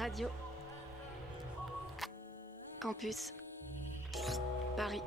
Radio. Campus. Paris.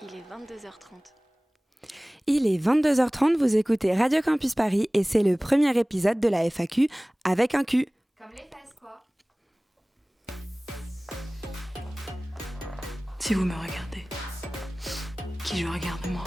Il est 22h30. Il est 22h30, vous écoutez Radio Campus Paris et c'est le premier épisode de la FAQ avec un Q. Comme les fesses, quoi. Si vous me regardez, qui je regarde moi?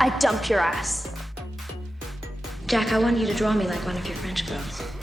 I dump your ass. Jack, I want you to draw me like one of your French girls.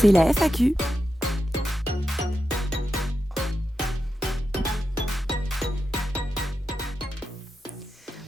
C'est la FAQ.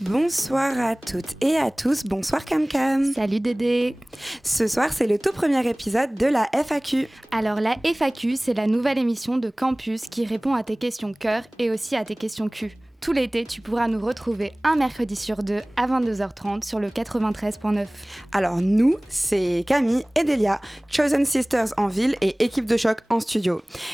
Bonsoir à toutes et à tous, bonsoir Cam Cam. Salut Dédé. Ce soir, c'est le tout premier épisode de la FAQ. Alors la FAQ, c'est la nouvelle émission de Campus qui répond à tes questions cœur et aussi à tes questions cul. Tout l'été, tu pourras nous retrouver un mercredi sur deux à 22h30 sur le 93.9. Alors nous, c'est Camille et Delia, Chosen Sisters en ville et équipe de choc en studio.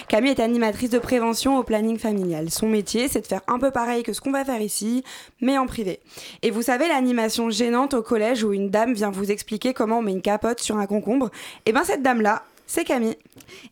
Camille est animatrice de prévention au planning familial. Son métier, c'est de faire un peu pareil que ce qu'on va faire ici, mais en privé. Et vous savez l'animation gênante au collège où une dame vient vous expliquer comment on met une capote sur un concombre Eh bien cette dame-là, c'est Camille.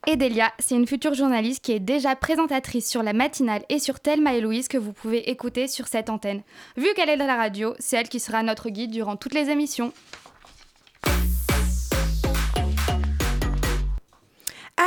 Et Delia, c'est une future journaliste qui est déjà présentatrice sur la matinale et sur Thelma et Louise que vous pouvez écouter sur cette antenne. Vu qu'elle est dans la radio, c'est elle qui sera notre guide durant toutes les émissions.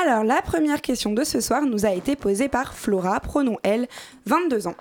Alors la première question de ce soir nous a été posée par Flora, pronom elle, 22 ans.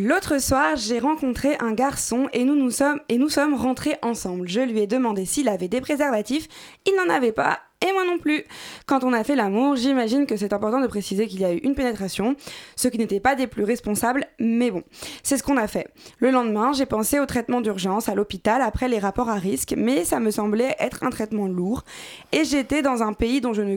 L'autre soir, j'ai rencontré un garçon et nous nous sommes, et nous sommes rentrés ensemble. Je lui ai demandé s'il avait des préservatifs. Il n'en avait pas et moi non plus. Quand on a fait l'amour, j'imagine que c'est important de préciser qu'il y a eu une pénétration, ce qui n'était pas des plus responsables, mais bon, c'est ce qu'on a fait. Le lendemain, j'ai pensé au traitement d'urgence à l'hôpital après les rapports à risque, mais ça me semblait être un traitement lourd, et j'étais dans un pays dont je ne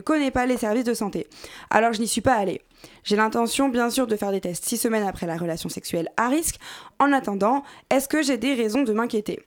connais pas les services de santé. Alors je n'y suis pas allée. J'ai l'intention bien sûr de faire des tests six semaines après la relation sexuelle à risque. En attendant, est-ce que j'ai des raisons de m'inquiéter?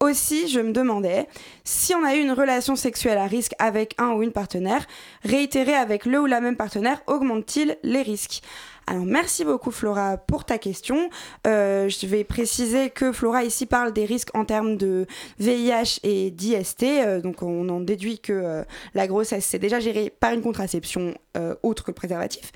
Aussi, je me demandais si on a eu une relation sexuelle à risque avec un ou une partenaire, réitérer avec le ou la même partenaire augmente-t-il les risques? Alors merci beaucoup Flora pour ta question. Euh, je vais préciser que Flora ici parle des risques en termes de VIH et d'IST. Euh, donc on en déduit que euh, la grossesse c'est déjà géré par une contraception autre que le préservatif.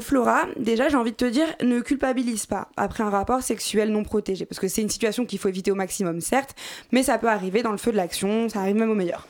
Flora, déjà j'ai envie de te dire, ne culpabilise pas après un rapport sexuel non protégé, parce que c'est une situation qu'il faut éviter au maximum, certes, mais ça peut arriver dans le feu de l'action, ça arrive même au meilleur.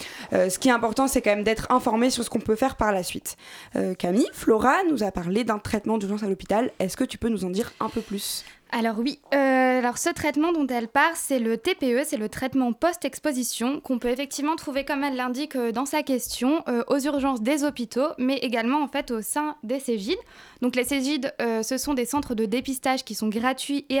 Euh, ce qui est important, c'est quand même d'être informé sur ce qu'on peut faire par la suite. Euh, Camille, Flora nous a parlé d'un traitement d'urgence à l'hôpital. Est-ce que tu peux nous en dire un peu plus? Alors oui, euh, alors ce traitement dont elle parle, c'est le TPE, c'est le traitement post-exposition, qu'on peut effectivement trouver, comme elle l'indique dans sa question, aux urgences des hôpitaux, mais également en fait au sein des Cégides. Donc les Cégides, ce sont des centres de dépistage qui sont gratuits et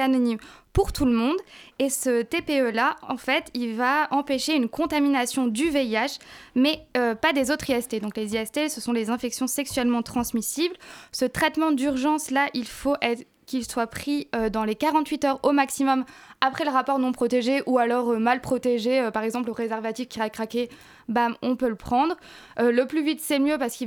anonymes pour tout le monde. Et ce TPE-là, en fait, il va empêcher une contamination du VIH, mais euh, pas des autres IST. Donc les IST, ce sont les infections sexuellement transmissibles. Ce traitement d'urgence-là, il faut être qu'il soit pris euh, dans les 48 heures au maximum après le rapport non protégé ou alors euh, mal protégé, euh, par exemple le préservatif qui a craqué, bam, on peut le prendre. Le plus vite c'est mieux parce qu'il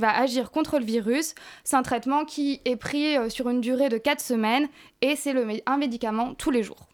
va agir contre le virus. C'est un traitement qui est pris sur une durée de 4 semaines et c'est un médicament tous les jours.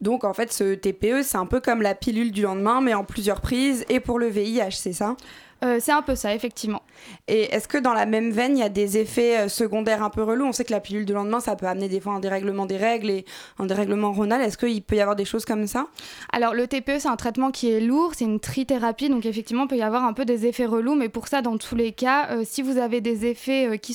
Donc en fait, ce TPE, c'est un peu comme la pilule du lendemain, mais en plusieurs prises, et pour le VIH, c'est ça? Euh, c'est un peu ça, effectivement. Et est-ce que dans la même veine, il y a des effets euh, secondaires un peu relous? On sait que la pilule du lendemain, ça peut amener des fois un dérèglement des règles et un dérèglement hormonal. Est-ce qu'il peut y avoir des choses comme ça? Alors le TPE, c'est un traitement qui est lourd, c'est une trithérapie, donc effectivement, il peut y avoir un peu des effets relous, mais pour ça, dans tous les cas, euh, si vous avez des effets euh, qui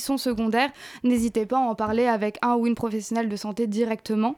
sont secondaires, n'hésitez pas à en parler avec un ou une professionnelle de santé directement.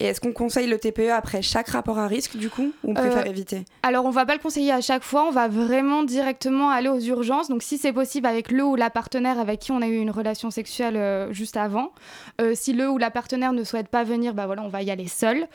Et est-ce qu'on conseille le TPE après chaque rapport à risque, du coup Ou on préfère Euh, éviter? Alors, on va pas le conseiller à chaque fois, on va vraiment directement aller aux urgences. Donc, si c'est possible avec le ou la partenaire avec qui on a eu une relation sexuelle euh, juste avant. Euh, si le ou la partenaire ne souhaite pas venir, bah voilà, on va y aller seul.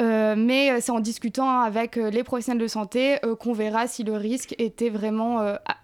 Mais c'est en discutant avec les professionnels de santé qu'on verra si le risque était vraiment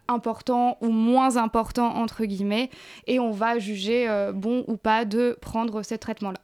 important ou moins important entre guillemets, et on va juger bon ou pas de prendre ce traitement-là.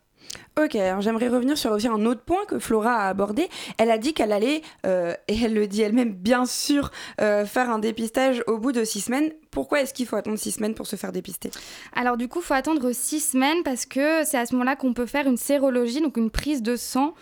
Ok, alors j'aimerais revenir sur aussi un autre point que Flora a abordé. Elle a dit qu'elle allait, euh, et elle le dit elle-même, bien sûr, euh, faire un dépistage au bout de six semaines. Pourquoi est-ce qu'il faut attendre six semaines pour se faire dépister? Alors du coup, il faut attendre six semaines parce que c'est à ce moment-là qu'on peut faire une sérologie, donc une prise de sang,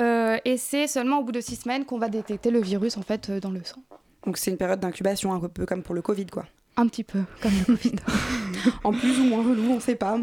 euh, et c'est seulement au bout de six semaines qu'on va détecter le virus en fait dans le sang. Donc c'est une période d'incubation, un peu comme pour le Covid, quoi. Un petit peu, comme le Covid. en plus ou moins relou, on ne sait pas.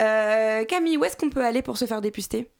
Euh, Camille, où est-ce qu'on peut aller pour se faire dépister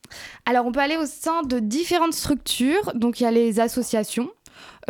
Alors, on peut aller au sein de différentes structures. Donc, il y a les associations.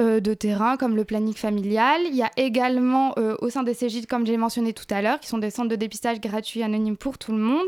euh, de terrain comme le planning familial. Il y a également euh, au sein des CGID, comme j'ai mentionné tout à l'heure, qui sont des centres de dépistage gratuits anonymes pour tout le monde.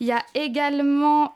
Il y a également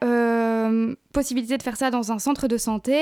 possibilité de faire ça dans un centre de santé.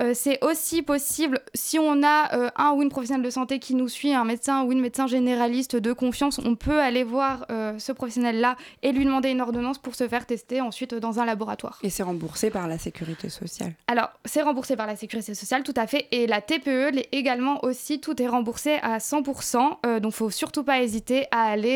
Euh, c'est aussi possible si on a euh, un ou une professionnelle de santé qui nous suit, un médecin ou une médecin généraliste de confiance, on peut aller voir euh, ce professionnel-là et lui demander une ordonnance pour se faire tester ensuite dans un laboratoire. Et c'est remboursé par la sécurité sociale. Alors, c'est remboursé par la sécurité sociale, tout à fait, et la TPE l'est également aussi, tout est remboursé à 100%, euh, donc faut surtout pas hésiter à aller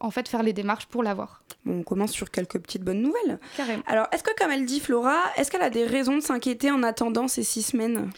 en fait faire les démarches pour l'avoir. Bon, on commence sur quelques petites bonnes nouvelles. Carrément. Alors, est-ce que comme elle dit Flora, est-ce qu'elle a des raisons de s'inquiéter en attendant ces six semaines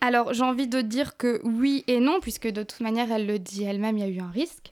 Alors, j'ai envie de dire que oui et non, puisque de toute manière, elle le dit elle-même, il y a eu un risque.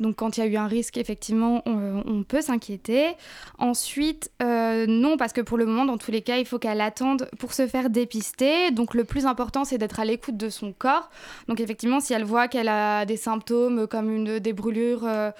Donc, quand il y a eu un risque, effectivement, on, peut s'inquiéter. Ensuite, euh, non, parce que pour le moment, dans tous les cas, il faut qu'elle attende pour se faire dépister. Donc, le plus important, c'est d'être à l'écoute de son corps. Donc, effectivement, si elle voit qu'elle a des symptômes comme une, des brûlures euh,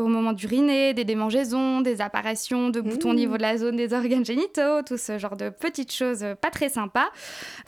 au moment d'uriner, des démangeaisons, des apparitions de boutons au Mmh. niveau de la zone des organes génitaux, tout ce genre de petites choses pas très sympas,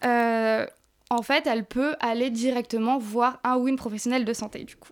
euh, en fait, elle peut aller directement voir un ou une professionnelle de santé, du coup.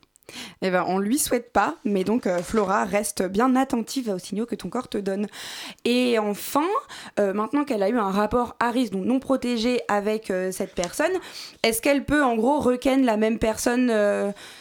Eh ben, on lui souhaite pas, mais donc euh, Flora reste bien attentive aux signaux que ton corps te donne. Et enfin, euh, maintenant qu'elle a eu un rapport à risque, donc non protégé avec euh, cette personne, est-ce qu'elle peut en gros requenne la même personne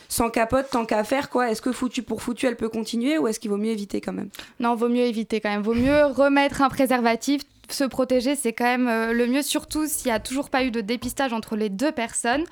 sans capote tant qu'à faire quoi? Est-ce que foutu pour foutu, elle peut continuer ou est-ce qu'il vaut mieux éviter quand même? Non, vaut mieux éviter quand même. Vaut mieux remettre un préservatif. Se protéger, c'est quand même euh, le mieux, surtout s'il n'y a toujours pas eu de dépistage entre les deux personnes,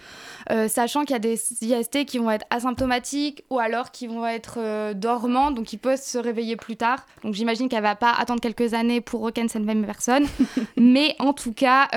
euh, sachant qu'il y a des IST qui vont être asymptomatiques ou alors qui vont être euh, dormants, donc ils peuvent se réveiller plus tard. Donc j'imagine qu'elle va pas attendre quelques années pour requin cette même personne, mais en tout cas,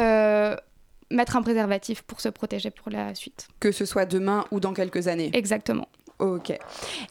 mettre un préservatif pour se protéger pour la suite. Que ce soit demain ou dans quelques années. Exactement. Ok.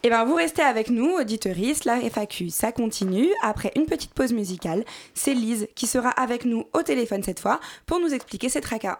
Eh bien, vous restez avec nous, auditeuristes. La FAQ, ça continue. Après une petite pause musicale, c'est Lise qui sera avec nous au téléphone cette fois pour nous expliquer ses tracas.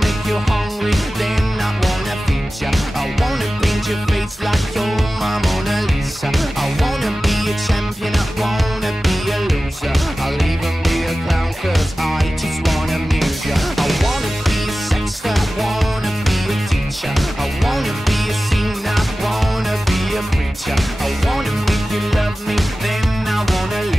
make you hungry, then I wanna feed ya. I wanna paint your face like you're my Mona Lisa. I wanna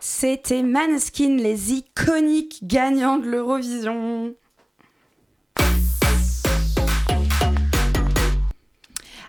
C'était Maneskin, les iconiques gagnants de l'Eurovision.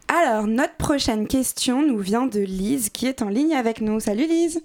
Alors, notre prochaine question nous vient de Lise qui est en ligne avec nous. Salut Lise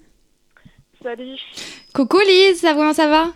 Salut, Coucou Lise, ça, comment ça va?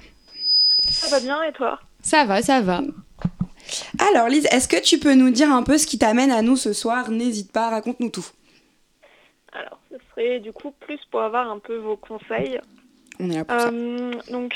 Ça va bien et toi? Ça va, ça va. Alors Lise, est-ce que tu peux nous dire un peu ce qui t'amène à nous ce soir? N'hésite pas, raconte-nous tout. Alors, ce serait du coup plus pour avoir un peu vos conseils. On est là pour ça. Euh, donc,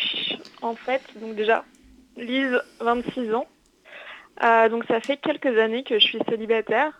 en fait, donc déjà, Lise, 26 ans. Euh, donc, ça fait quelques années que je suis célibataire.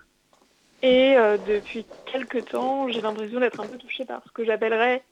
Et euh, depuis quelques temps, j'ai l'impression d'être un peu touchée par ce que j'appellerais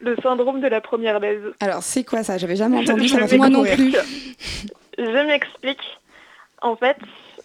le syndrome de la première baise. Alors, c'est quoi ça? J'avais jamais entendu, ça Moi non plus. Je m'explique. En fait,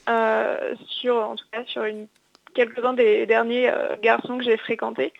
euh, sur, en tout cas, sur une, quelques-uns des derniers euh, garçons que j'ai fréquentés,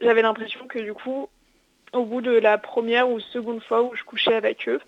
j'avais l'impression que du coup, au bout de la première ou seconde fois où je couchais avec eux,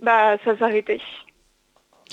bah ça s'arrêtait.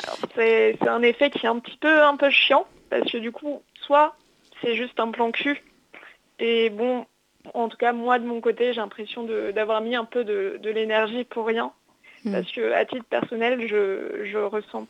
Alors, C'est c'est un effet qui est un petit peu un peu chiant parce que du coup, soit c'est juste un plan cul et bon, en tout cas moi de mon côté, j'ai l'impression d'avoir mis un peu de, de l'énergie pour rien Mm. parce que à titre personnel, je je ressens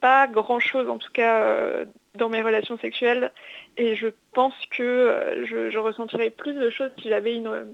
pas grand chose en tout cas euh, dans mes relations sexuelles et je pense que euh, je, je ressentirais plus de choses si j'avais une euh,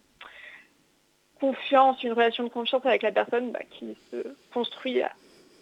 confiance, une relation de confiance avec la personne bah, qui se construit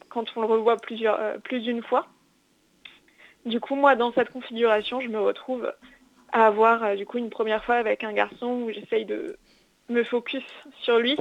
quand on le revoit plusieurs, plus d'une fois. Du coup, moi, dans cette configuration, je me retrouve à avoir euh, du coup une première fois avec un garçon où j'essaye de me focus sur lui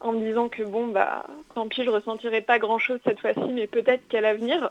en me disant que bon bah tant pis je ressentirai pas grand chose cette fois-ci mais peut-être qu'à l'avenir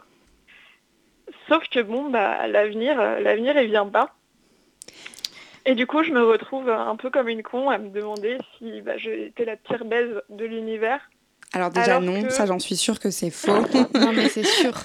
sauf que bon bah l'avenir euh, l'avenir il vient pas et du coup je me retrouve un peu comme une con à me demander si bah, j'étais la pire baise de l'univers Alors déjà Alors non, que- ça j'en suis sûre que c'est faux. Non mais c'est sûr.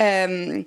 Euh,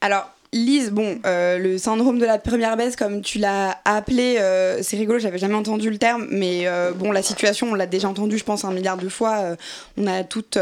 alors, Lise, bon, euh, le syndrome de la première baisse, comme tu l'as appelé, euh, c'est rigolo, j'avais jamais entendu le terme, mais euh, bon, la situation, on l'a déjà entendu, je pense, un milliard de fois. on a toutes,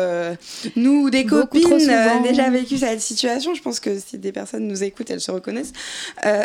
nous, des Beaucoup copines, déjà vécu cette situation. Je pense que si des personnes nous écoutent, elles se reconnaissent.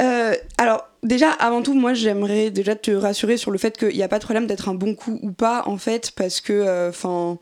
Euh, euh, alors, déjà, avant tout, moi, j'aimerais déjà te rassurer sur le fait qu'il n'y a pas de problème d'être un bon coup ou pas, en fait, parce que, enfin,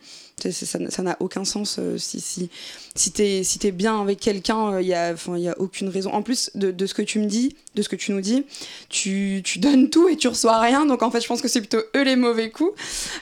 ça n'a aucun sens euh, si, si, si t'es si t'es bien avec quelqu'un, il y a, aucune raison. En plus de, ce que tu me dis, de ce que tu nous dis, tu, tu donnes tout et tu reçois rien. Donc en fait, je pense que c'est plutôt eux les mauvais coups.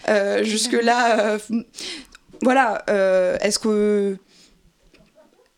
Euh, jusque là, voilà. euh, Est-ce que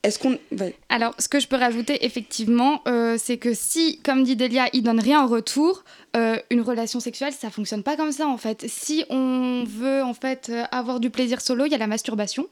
est-ce qu'on ouais. Alors, ce que je peux rajouter, effectivement, euh, c'est que si, comme dit Delia, il donne rien en retour, euh, une relation sexuelle, ça fonctionne pas comme ça, en fait. Si on veut, en fait, euh, avoir du plaisir solo, il y a la masturbation.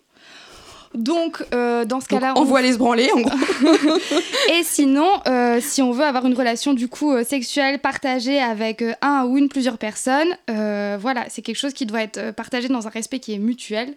Donc, euh, dans ce cas-là, on on voit les se branler en gros. Et sinon, euh, si on veut avoir une relation du coup euh, sexuelle partagée avec un ou une plusieurs personnes, voilà, c'est quelque chose qui doit être partagé dans un respect qui est mutuel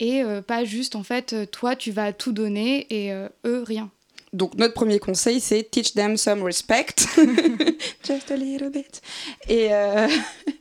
et euh, pas juste en fait, euh, toi tu vas tout donner et euh, eux rien. Donc notre premier conseil, c'est teach them some respect. Just a little bit. Et, euh,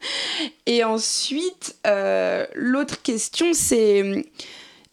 et ensuite, euh, l'autre question, c'est,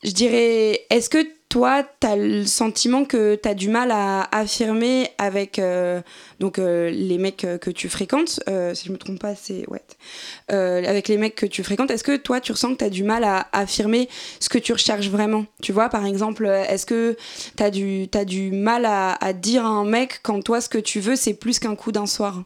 je dirais, est-ce que toi, tu as le sentiment que tu as du mal à affirmer avec euh, donc, euh, les mecs euh, que tu fréquentes euh, Si je me trompe pas, c'est... Ouais. Avec les mecs que tu fréquentes, est-ce que toi, tu ressens que tu as du mal à affirmer ce que tu recherches vraiment? Tu vois, par exemple, est-ce que tu as du, du mal à, à dire à un mec quand toi, ce que tu veux, c'est plus qu'un coup d'un soir?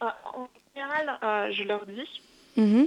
Ah, en général, je leur dis. Mhm.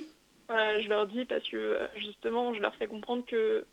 Je leur dis parce que euh, justement, je leur fais comprendre que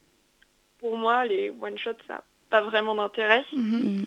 pour moi, les one-shots, ça n'a pas vraiment d'intérêt. Mhm.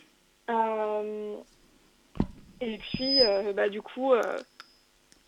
Euh, et puis, euh, bah, du coup, euh,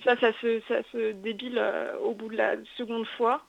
ça, ça se, ça se débile euh, au bout de la seconde fois.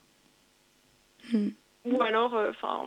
Hmm. Ou alors, enfin,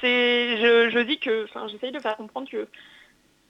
c'est, je, je dis que, enfin, j'essaye de faire comprendre que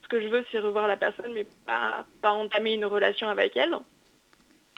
ce que je veux, c'est revoir la personne, mais pas, pas entamer une relation avec elle.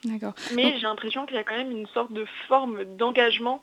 D'accord. Mais j'ai l'impression qu'il y a quand même une sorte de forme d'engagement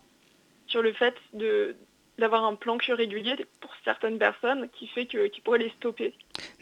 sur le fait de d'avoir un plan cul régulier pour certaines personnes qui fait que qui pourrait les stopper.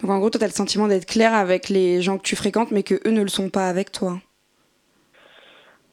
Donc en gros, toi, t'as le sentiment d'être clair avec les gens que tu fréquentes, mais que eux ne le sont pas avec toi.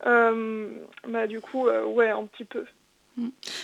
Euh, bah du coup, euh, ouais, un petit peu.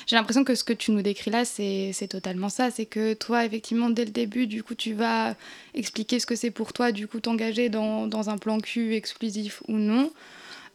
J'ai l'impression que ce que tu nous décris là, c'est c'est totalement ça. C'est que toi, effectivement, dès le début, du coup, tu vas expliquer ce que c'est pour toi, du coup, t'engager dans, dans un plan cul exclusif ou non.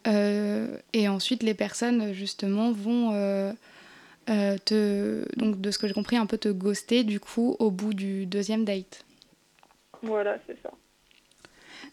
Euh, et ensuite, les personnes, justement, vont euh, euh, te. Donc, de ce que j'ai compris, un peu te ghoster, du coup, au bout du deuxième date. Voilà, c'est ça.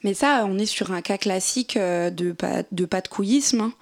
Mais ça, on est sur un cas classique de pas de, pas de couillisme. hein.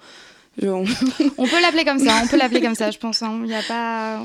On- peut l'appeler comme ça, on peut l'appeler comme ça, je pense. hein. Il n'y a pas.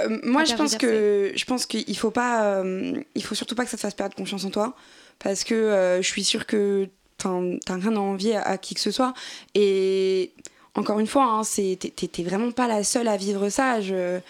Euh, moi, je pense que je pense qu'il faut pas, euh, il faut surtout pas que ça te fasse perdre confiance en toi, parce que euh, je suis sûre que t'as rien à envier à, à qui que ce soit. Et encore une fois, hein, t'es vraiment pas la seule à vivre ça. Je...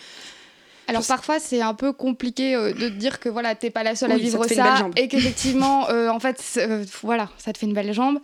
Alors parfois c'est un peu compliqué euh, de te dire que voilà t'es pas la seule à Oui, ça vivre ça jambe. et qu'effectivement euh, en fait euh, voilà ça te fait une belle jambe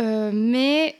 mais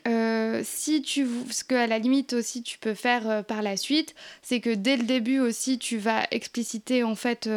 si tu ce que à la limite aussi tu peux faire par la suite c'est que dès le début aussi tu vas expliciter en fait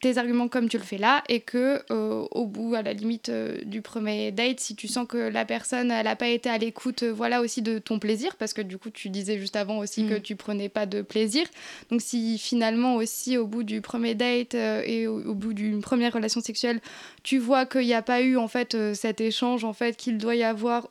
tes arguments comme tu le fais là et que euh, au bout à la limite euh, du premier date si tu sens que la personne elle a pas été à l'écoute euh, voilà aussi de ton plaisir parce que du coup tu disais juste avant aussi Mm. que tu prenais pas de plaisir donc si finalement aussi au bout du premier date et au, au bout d'une première relation sexuelle, tu vois qu'il n'y a pas eu en fait cet échange en fait qu'il doit y avoir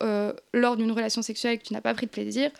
lors d'une relation sexuelle et que tu n'as pas pris de plaisir,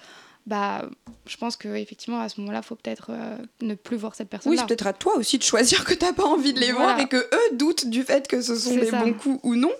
bah je pense que effectivement à ce moment-là, faut peut-être euh, ne plus voir cette Oui, personne-là. c'est peut-être à toi aussi de choisir que t'as pas envie de les voir et que eux doutent du fait que ce sont des ça. bons coups ou non.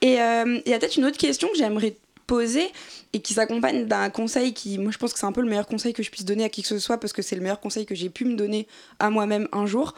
Et euh, il y a peut-être une autre question que j'aimerais poser et qui s'accompagne d'un conseil qui, moi, je pense que c'est un peu le meilleur conseil que je puisse donner à qui que ce soit parce que c'est le meilleur conseil que j'ai pu me donner à moi-même un jour.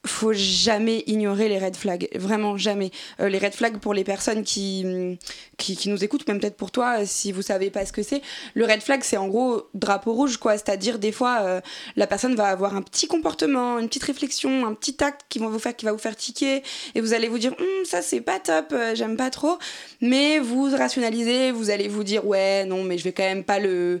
Faut jamais ignorer les red flags, vraiment jamais. Euh, les red flags pour les personnes qui, hum, qui, nous écoutent, même peut-être pour toi, euh, si vous savez pas ce que c'est. Le red flag, c'est en gros drapeau rouge, quoi. C'est-à-dire, des fois, euh, la personne va avoir un petit comportement, une petite réflexion, un petit acte qui, vont vous faire, qui va vous faire tiquer, et vous allez vous dire, Hum, ça c'est pas top, j'aime pas trop. Mais vous rationalisez, vous allez vous dire, ouais, non, mais je vais quand même pas le,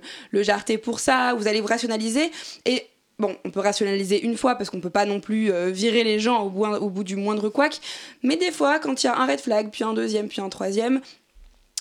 le jarter pour ça. Vous allez vous rationaliser, et Bon, on peut rationaliser une fois parce qu'on peut pas non plus euh, virer les gens au bout, du moindre couac. Mais des fois, quand il y a un red flag, puis un deuxième, puis un troisième,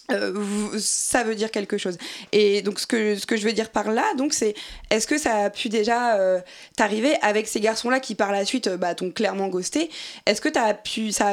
euh, ça veut dire quelque chose. Et donc, ce que, je veux dire par là, donc, c'est est-ce que ça a pu déjà euh, t'arriver avec ces garçons-là qui, par la suite, bah, t'ont clairement ghosté? Est-ce que ça a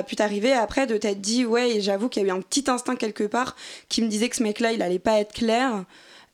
pu t'arriver après de t'être dit, ouais, j'avoue qu'il y a eu un petit instinct quelque part qui me disait que ce mec-là, il allait pas être clair?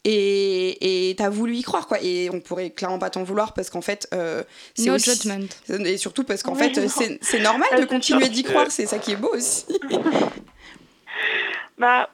Et et t'as voulu y croire, quoi. Et on pourrait clairement pas t'en vouloir parce qu'en fait, euh, c'est No aussi- judgment. Et surtout parce qu'en Oui, fait, non. c'est normal de continuer d'y croire, c'est ça qui est beau aussi. Bah,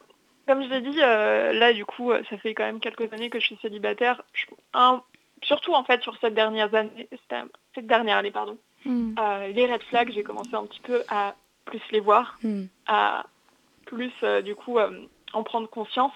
comme je l'ai dit, euh, là, du coup, euh, ça fait quand même quelques années que je suis célibataire. Je- un- surtout, en fait, sur cette dernière année, cette, dernière année, pardon. Hmm. Euh, les red flags, j'ai commencé un petit peu à plus les voir, Hmm. à plus, euh, du coup, euh, en prendre conscience.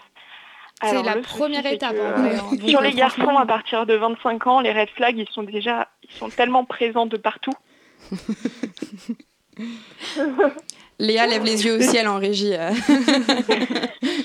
C'est la souci, première étape, que, euh, hein. Donc, sur euh, les garçons, à partir de 25 ans, les red flags, ils sont déjà ils sont tellement présents de partout. Léa lève les yeux au ciel en régie. euh.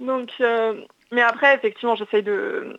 Donc, euh, mais après, effectivement, j'essaye de.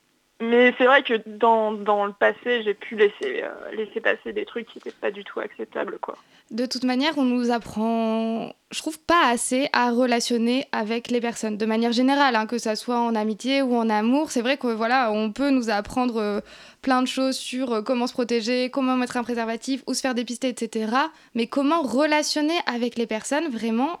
Mais c'est vrai que dans, dans le passé, j'ai pu laisser, euh, laisser passer des trucs qui n'étaient pas du tout acceptables, quoi. De toute manière, on nous apprend, je trouve pas assez à relationner avec les personnes, de manière générale, hein, que ça soit en amitié ou en amour. C'est vrai que voilà, on peut nous apprendre euh, plein de choses sur euh, comment se protéger, comment mettre un préservatif, où se faire dépister, etc. Mais comment relationner avec les personnes, vraiment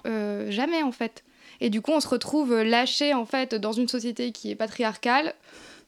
euh, jamais en fait. Et du coup, on se retrouve lâché en fait dans une société qui est patriarcale,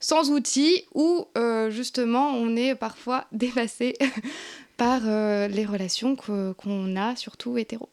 sans outils, où justement on est parfois dépassé par les relations qu'on a, surtout hétéro.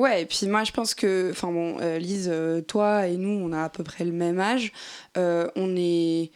Ouais, et puis moi je pense que, enfin bon, euh, Lise, euh, toi et nous, on a à peu près le même âge. Euh, on est.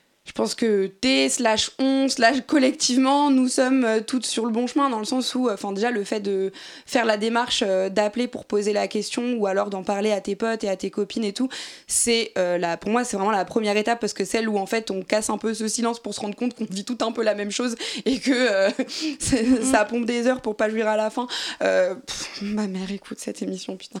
Je pense que T slash on slash collectivement, nous sommes euh, toutes sur le bon chemin dans le sens où, enfin déjà le fait de faire la démarche euh, d'appeler pour poser la question ou alors d'en parler à tes potes et à tes copines et tout, c'est euh, la, pour moi c'est vraiment la première étape parce que celle où en fait on casse un peu ce silence pour se rendre compte qu'on vit tout un peu la même chose et que euh, c'est- ça pompe des heures pour pas jouir à la fin. Euh, pff, ma mère écoute cette émission, putain.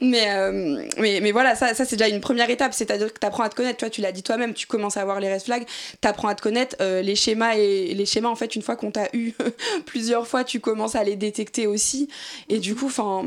mais, euh, mais, mais voilà, ça, ça c'est déjà une première étape, c'est-à-dire que tu apprends à te connaître, toi tu l'as dit toi-même, tu commences à voir les red flags, tu apprends à te connaître, euh, les schémas et les schémas en fait une fois qu'on t'a eu plusieurs fois, tu commences à les détecter aussi et du coup enfin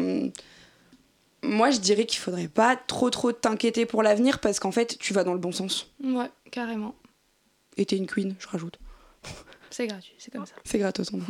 moi je dirais qu'il faudrait pas trop trop t'inquiéter pour l'avenir parce qu'en fait tu vas dans le bon sens. Ouais, carrément. Et t'es une queen, je rajoute. C'est gratuit, c'est comme ça. C'est gratos son nom.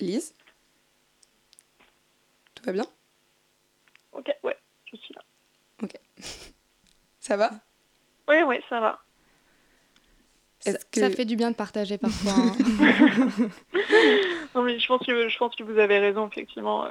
Lise Tout va bien? Ok, ouais, je suis là. Ça va? Oui, oui, ça va. Ça, Est-ce que- ça fait du bien de partager parfois. hein. Non, mais je pense que, je pense que vous avez raison, effectivement.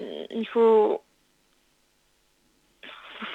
Euh, Il faut...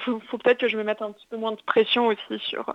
faut, faut peut-être que je me mette un petit peu moins de pression aussi sur... euh,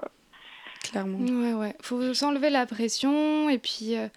Clairement. Ouais, ouais. Faut s'enlever la pression et puis euh,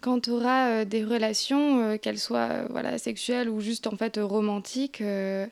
quand tu auras des relations, euh, qu'elles soient euh, voilà, sexuelles ou juste en fait euh, romantiques, euh,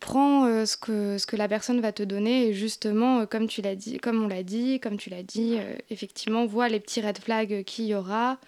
prends euh, ce, que, ce que la personne va te donner et justement, euh, comme tu l'as dit, comme on l'a dit, comme tu l'as dit, euh, effectivement, vois les petits red flags qu'il y aura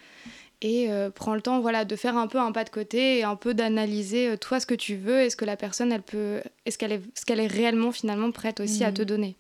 et euh, prends le temps voilà, de faire un peu un pas de côté et un peu d'analyser euh, toi ce que tu veux et ce que la personne, elle peut, est-ce qu'elle est, ce qu'elle est réellement finalement prête aussi à Mhm. te donner.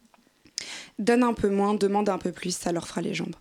Donne un peu moins, demande un peu plus, ça leur fera les jambes.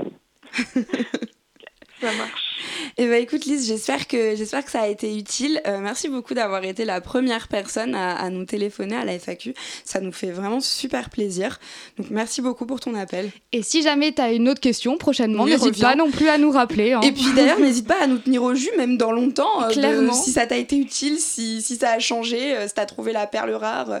Ça marche. Et bah écoute Lise, j'espère que, j'espère que ça a été utile. Euh, merci beaucoup d'avoir été la première personne à, à nous téléphoner à la FAQ. Ça nous fait vraiment super plaisir. Donc merci beaucoup pour ton appel. Et si jamais tu as une autre question prochainement, n'hésite pas non plus à nous rappeler. hein. Et puis d'ailleurs, n'hésite pas à nous tenir au jus, même dans longtemps, euh, de- Clairement. si ça t'a été utile, si, si ça a changé, euh, si t'as trouvé la perle rare,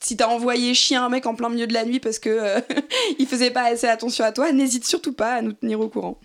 si t'as envoyé chier un mec en plein milieu de la nuit parce que euh, il faisait pas assez attention à toi, n'hésite surtout pas à nous tenir au courant.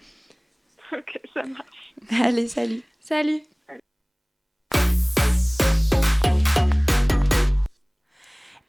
Ok, ça marche. Allez, salut. Salut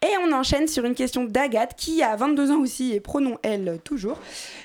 Et on enchaîne sur une question d'Agathe qui a 22 ans aussi et pronom elle toujours.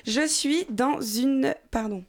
Je suis dans une... Pardon.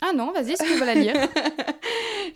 Ah non, vas-y, si tu veux la lire?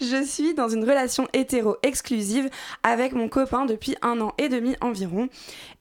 Je suis dans une relation hétéro exclusive avec mon copain depuis un an et demi environ.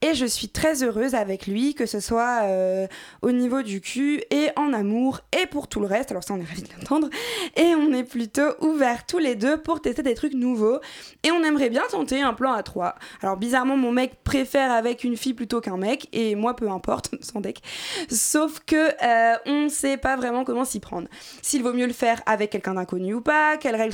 Et je suis très heureuse avec lui, que ce soit euh, au niveau du cul et en amour et pour tout le reste. Alors ça, on est ravis de l'entendre. Et on est plutôt ouverts tous les deux pour tester des trucs nouveaux. Et on aimerait bien tenter un plan à trois. Alors bizarrement, mon mec préfère avec une fille plutôt qu'un mec. Et moi, peu importe, sans deck. Sauf que euh, on sait pas vraiment comment s'y prendre. S'il vaut mieux le faire avec quelqu'un d'inconnu ou pas, quelles règles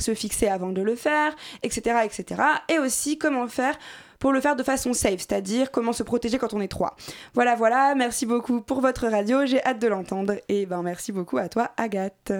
se fixer avant de le faire, etc., etc. Et aussi comment faire pour le faire de façon safe, c'est-à-dire comment se protéger quand on est trois. Voilà, voilà, merci beaucoup pour votre radio, j'ai hâte de l'entendre. Et ben merci beaucoup à toi, Agathe.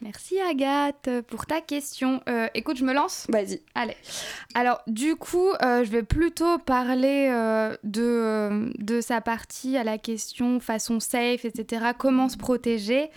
Merci Agathe pour ta question. Euh, écoute, je me lance Vas-y. Allez. Alors, du coup, euh, je vais plutôt parler euh, de, euh, de sa partie à la question façon safe, etc. Comment se protéger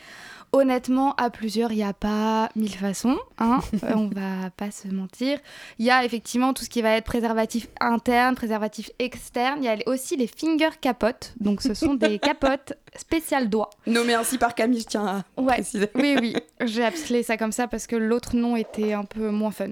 Honnêtement, à plusieurs, il n'y a pas mille façons. Hein Euh, on va pas se mentir. Il y a effectivement tout ce qui va être préservatif interne, préservatif externe. Il y a aussi les finger capotes. Donc, ce sont des capotes spéciales doigts. Nommé ainsi par Camille, je tiens à Ouais, préciser. oui, oui, j'ai appelé ça comme ça parce que l'autre nom était un peu moins fun.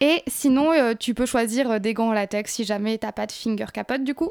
Et sinon, euh, tu peux choisir euh, des gants en latex si jamais t'as pas de finger capote du coup.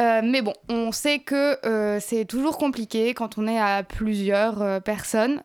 Euh, mais bon, on sait que euh, c'est toujours compliqué quand on est à plusieurs personnes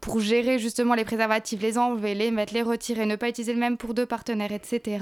pour gérer justement les préservatifs, les enlever, les mettre, les retirer, ne pas utiliser le même pour deux partenaires, etc.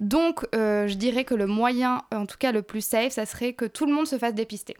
Donc, je dirais que le moyen, en tout cas le plus safe, ça serait que tout le monde se fasse dépister.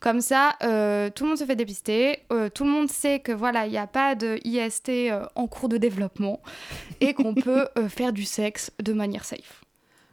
Comme ça, euh, tout le monde se fait dépister, euh, tout le monde sait que voilà, il n'y a pas de IST euh, en cours de développement et qu'on peut faire du sexe de manière safe.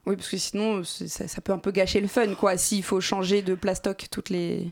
Oui, parce que sinon, ça, ça peut un peu gâcher le fun, quoi, s'il faut changer de plastoc toutes les...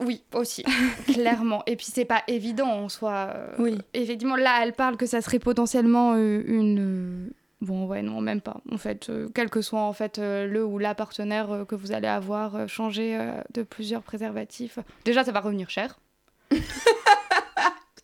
Oui, aussi, clairement. Et puis c'est pas évident en soi. Oui. Effectivement, là, elle parle que ça serait potentiellement une. Bon, ouais, non, même pas. En fait, euh, quel que soit en fait euh, le ou la partenaire euh, que vous allez avoir, changer de plusieurs préservatifs. Déjà, ça va revenir cher.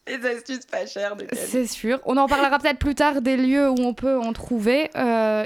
Les astuces pas chères. C'est sûr. On en parlera peut-être plus tard des lieux où on peut en trouver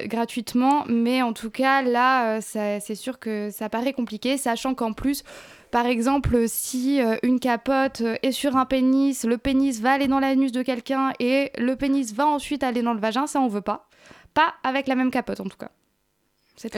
gratuitement, mais en tout cas, là, c'est sûr que ça paraît compliqué, sachant qu'en plus, par exemple, si une capote est sur un pénis, le pénis va aller dans l'anus de quelqu'un et le pénis va ensuite aller dans le vagin, ça on veut pas. Pas avec la même capote en tout cas.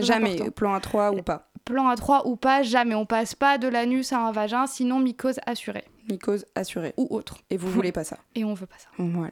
Jamais, important. plan A3 ou pas. Plan à 3 ou pas, jamais. On passe pas de l'anus à un vagin, sinon mycose assurée Mycose assurée. ou autre. Et vous voulez pas ça. Et on veut pas ça. Voilà.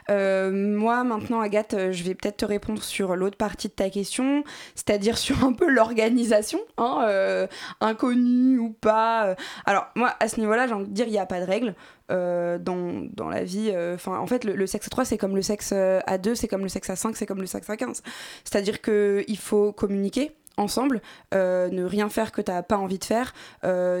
Euh, moi, maintenant, Agathe, euh, je vais peut-être te répondre sur l'autre partie de ta question, c'est-à-dire sur un peu l'organisation, hein, euh, inconnue ou pas. Alors, moi, à ce niveau-là, j'ai envie de dire, il n'y a pas de règle euh, dans, dans la vie. euh, Enfin, en fait, le, sexe à 3, c'est comme le sexe euh, à 2, c'est comme le sexe à 5, c'est comme le sexe à 15. C'est-à-dire qu'il faut communiquer ensemble, euh, ne rien faire que tu n'as pas envie de faire, euh,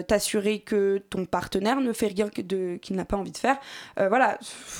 t'assurer que ton partenaire ne fait rien qu'il n'a pas envie de faire. Euh, voilà,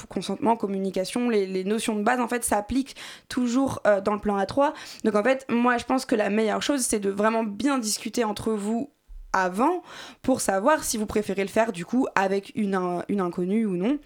consentement, communication, les, les notions de base en fait s'appliquent toujours euh, dans le plan A3. Donc en fait, moi je pense que la meilleure chose c'est de vraiment bien discuter entre vous avant pour savoir si vous préférez le faire du coup avec une, une inconnue ou non.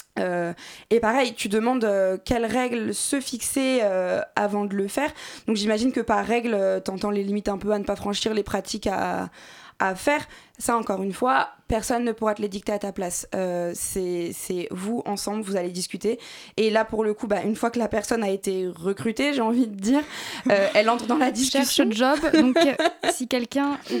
Euh, et pareil, tu demandes euh, quelles règles se fixer euh, avant de le faire. Donc j'imagine que par règle, t'entends les limites un peu à ne pas franchir, les pratiques à, à faire. Ça, encore une fois, personne ne pourra te les dicter à ta place. Euh, c'est vous, ensemble, vous allez discuter. Et là, pour le coup, bah, une fois que la personne a été recrutée, j'ai envie de dire, euh, elle entre dans la cherche discussion. job. Donc, euh, si quelqu'un ou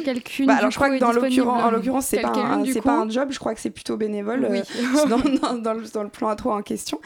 quelqu'une. Bah, alors, je crois que dans l'occurrence, en l'occurrence, c'est pas, un, coup. pas un job, je crois que c'est plutôt bénévole. euh, dans, dans- dans le, dans le plan A3 en question.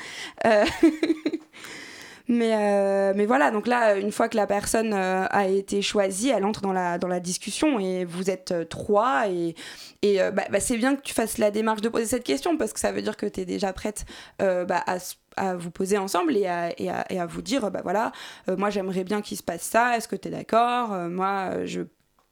Mais, euh, mais voilà, donc là, une fois que la personne euh, a été choisie, elle entre dans la, discussion et vous êtes euh, trois. Et, et bah, bah, c'est bien que tu fasses la démarche de poser cette question parce que ça veut dire que tu es déjà prête bah, à, à vous poser ensemble et à, vous dire bah voilà, moi j'aimerais bien qu'il se passe ça, est-ce que tu es d'accord Moi, je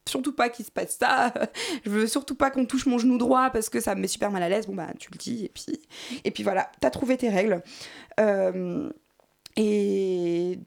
surtout pas qu'il se passe ça. je veux surtout pas qu'on touche mon genou droit parce que ça me met super mal à l'aise. Bon bah tu le dis et puis et puis voilà, t'as trouvé tes règles. Et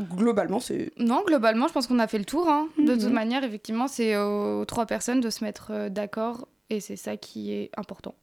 globalement c'est Non, globalement, je pense qu'on a fait le tour. hein. De toute Mhm. manière, effectivement, c'est aux trois personnes de se mettre euh, d'accord et c'est ça qui est important.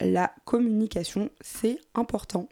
la communication, c'est important.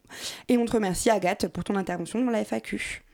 Et on te remercie Agathe pour ton intervention dans la FAQ.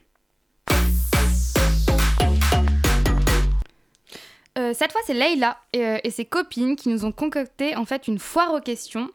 Euh, cette fois, c'est Leïla et, euh, et ses copines qui nous ont concocté en fait une foire aux questions.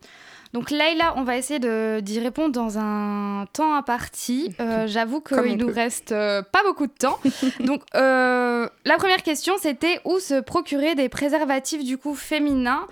Donc Leïla, on va essayer d'y répondre dans un temps imparti. Euh, J'avoue qu'il nous peut. reste euh, pas beaucoup de temps. Donc euh, la première question, c'était où se procurer des préservatifs du coup féminins?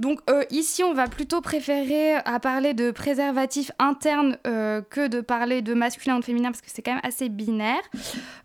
Donc euh, ici, on va plutôt préférer à parler de préservatifs internes euh, que de parler de masculin ou de féminin parce que c'est quand même assez binaire.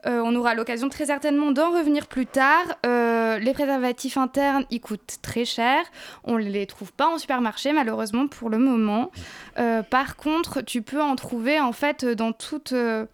Euh, on aura l'occasion très certainement d'en revenir plus tard. Euh, les préservatifs internes, ils coûtent très cher. On ne les trouve pas en supermarché, malheureusement, pour le moment. Euh, par contre, tu peux en trouver, en fait, dans toutes euh,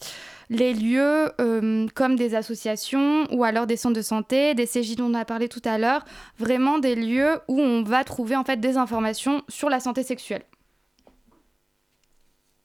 les lieux, euh, comme des associations ou alors des centres de santé, des CJ dont on a parlé tout à l'heure. Vraiment des lieux où on va trouver, en fait, des informations sur la santé sexuelle.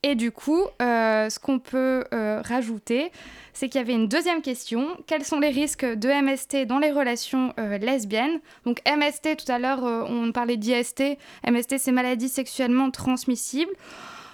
Et du coup, euh, ce qu'on peut euh, rajouter, c'est qu'il y avait une deuxième question. Quels sont les risques de MST dans les relations lesbiennes? Donc MST, tout à l'heure, on parlait d'IST. MST, c'est maladie sexuellement transmissible.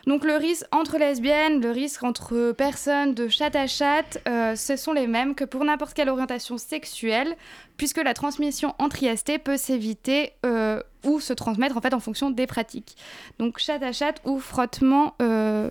Donc le risque entre lesbiennes, le risque entre personnes de chat à chat, euh, ce sont les mêmes que pour n'importe quelle orientation sexuelle, puisque la transmission entre IST peut s'éviter euh, ou se transmettre en fait en fonction des pratiques. Donc chat à chat ou frottement, euh,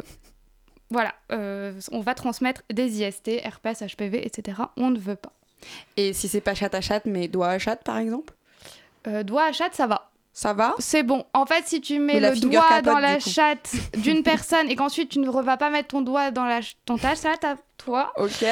voilà, on va transmettre des IST, herpès, HPV, etc. On ne veut pas. Et si c'est pas chat à chat mais doigt à chat par exemple? Doigt à chat, ça va. Ça va C'est bon. En fait, si tu mets le doigt capote, dans la chatte d'une personne et qu'ensuite tu ne vas pas mettre ton doigt dans la ton ta chatte à toi, Ok.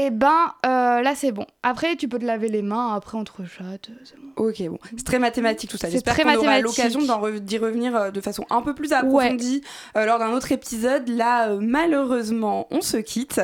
Et ben euh, là c'est bon. Après, tu peux te laver les mains après entre chattes. c'est bon. Ok, bon. C'est très mathématique tout ça. J'espère qu'on aura l'occasion d'y revenir euh, de façon un peu plus approfondie euh, lors d'un autre épisode. Là, euh, malheureusement, on se quitte.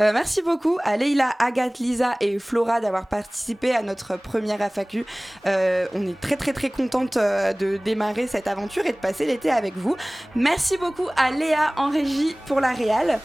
Euh, merci beaucoup à Leïla, Agathe, Lisa et Flora d'avoir participé à notre première FAQ. Euh, on est très très très contente euh, de démarrer cette aventure et de passer l'été avec vous. Merci beaucoup à Léa en régie pour la réal.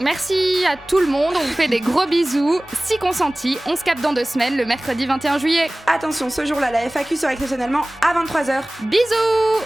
Merci à tout le monde, on vous fait des gros bisous. Si consenti, on se capte dans deux semaines, le mercredi 21 juillet. Attention, ce jour-là, la FAQ sera exceptionnellement à 23h. Bisous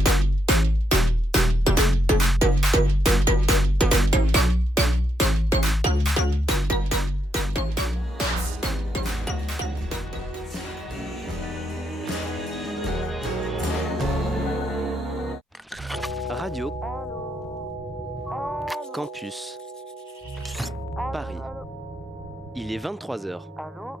23h. Allô?